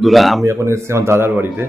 বন্ধুরা আমি এখন এসেছি আমার দাদার বাড়িতে।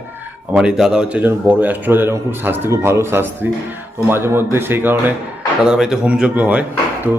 আমার এই দাদা হচ্ছে একজন বড় অ্যাস্ট্রোলজার এবং খুব শাস্তি, খুব ভালো শাস্ত্রী তো মাঝে মধ্যে সেই কারণে দাদার বাড়িতে হোমযজ্ঞ হয়। তো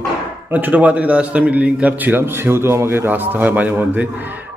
মানে ছোটোবেলা থেকে দাদার সাথে আমি লিঙ্ক আপ ছিলাম, সেহেতু আমাকে আসতে হয় মাঝে মধ্যে।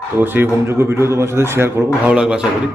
তো সেই হোমযজ্ঞ ভিডিও তোমার সাথে শেয়ার করব ভালো লাগবে আশা করি।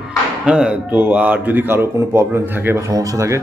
হ্যাঁ তো আর যদি কারও কোনো প্রবলেম থাকে বা সমস্যা থাকে,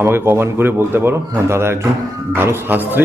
আমাকে কমেন্ট করে বলতে পারো। আমার দাদা একজন ভালো শাস্ত্রী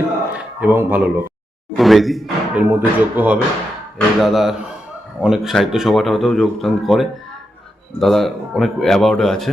এবং ভালো লোক। খুব বেদি এর মধ্যে যোগ্য হবে। এই দাদার অনেক সাহিত্য সভাটা হতেও যোগদান করে। দাদা অনেক অ্যাওয়ার্ডও আছে।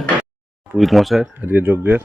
পুরোহিত মশাই আজকে যজ্ঞের।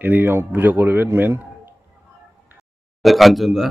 ইনি পুজো করবেন মেন কাঞ্চন দা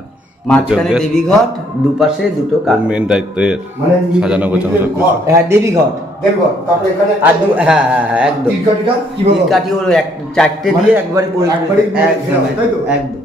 মাঝখানে দেবীঘট দুপাশে দুটো মেন দায়িত্বের মানে সাজানো গোছানো হ্যাঁ দেবীঘট। দেখো তারপরে এখানে আর দু- হ্যাঁ হ্যাঁ হ্যাঁ একদম। তিলকাঠিটা কাঠি হলো এক চারটে মানে দিয়ে একবারে পরি একবারেই একদম? একদম।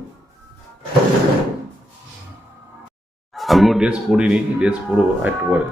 আমিও ড্রেস পরিনি ড্রেস পরবো একটু পরে।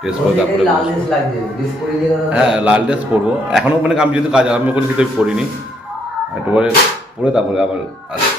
ড্রেস পরে তারপরে হ্যাঁ লাল ড্রেস পরবো। এখনও মানে আমি যেহেতু কাজ আরম্ভ করেছি তো পরিনি। একটু পরে পরে তারপরে আবার আসব।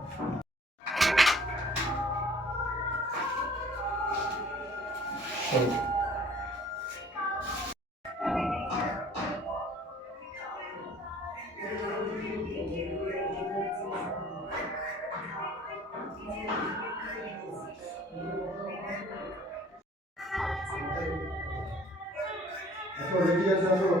또 얘기하자고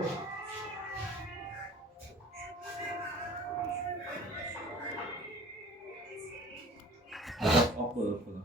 아프다 아프다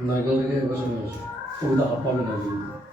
나 이거 되게 무슨 거지 우리다 아빠를 가지고.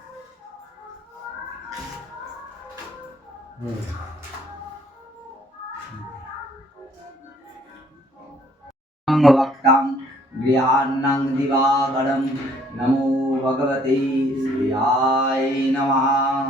ভগবতে শ্রীয়ায় নমঃ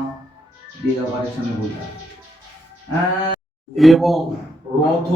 দিবাকরের সঙ্গে বলতে হ্যাঁ, এবং রথ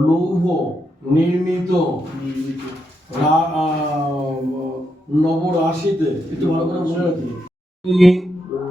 লৌহ নির্মিত নবরাশিতে একটু ভালো করে মনে রাখি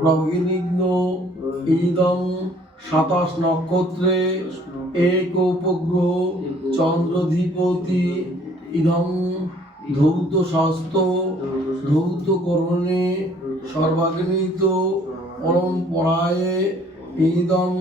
প্রভৃনিগ্ন ইদম সাতাশ নক্ষত্রে এক উপগ্রহ চন্দ্রধিপতি ইদম ধৌত শাস্ত্র ধৌত করণে সর্বাগ্নিত পরম্পরায় ইদম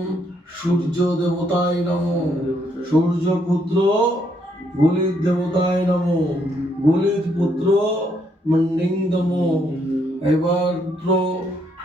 সূর্য দেবতায় নম। সূর্য পুত্র গুলির দেবতায় নম। গুলির পুত্র মন্ডিংদম এবার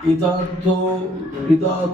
ইতার্থ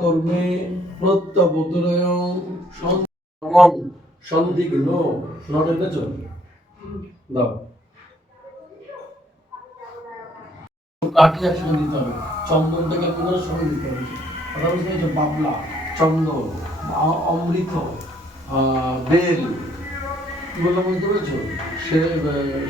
কর্মে দাও। কাঠি একসঙ্গে দিতে হবে? সঙ্গে দিতে হবে। কথা বুঝতে বাবলা, চন্দন অমৃত বেল বললাম বুঝতে পেরেছ? সে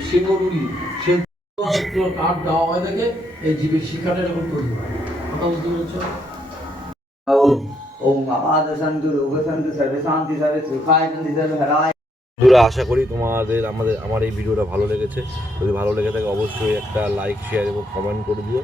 শিঙ্গরুলি সে কাঠ দেওয়া হয় দেখে এই জীবের শিক্ষাটা এরকম তৈরি হয়। ওম ওম আপাদ সন্তু রোগ সন্তু সর্বে শান্তি সর্বে সুখায় শান্তি সর্বে হরায়। বন্ধুরা আশা করি তোমাদের আমাদের আমার এই ভিডিওটা ভালো লেগেছে। যদি ভালো লেগে থাকে অবশ্যই একটা লাইক শেয়ার এবং কমেন্ট করে দিও।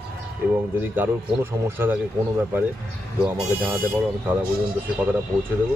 এবং যদি কারোর কোনো সমস্যা থাকে কোনো ব্যাপারে তো আমাকে জানাতে পারো আমি দাদা পর্যন্ত সে কথাটা পৌঁছে দেবো।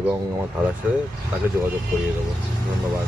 এবং আমার দাদার সাথে তাকে যোগাযোগ করিয়ে দেবো। ধন্যবাদ।